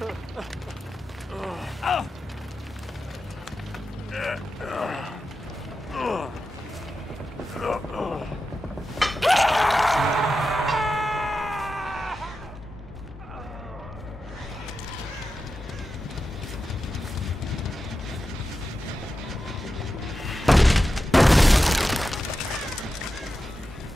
Ha ha ha!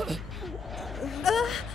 Uh.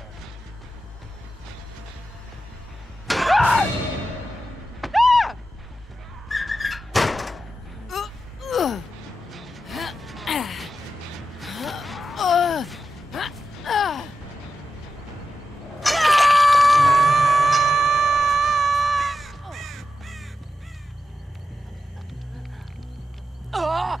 啊！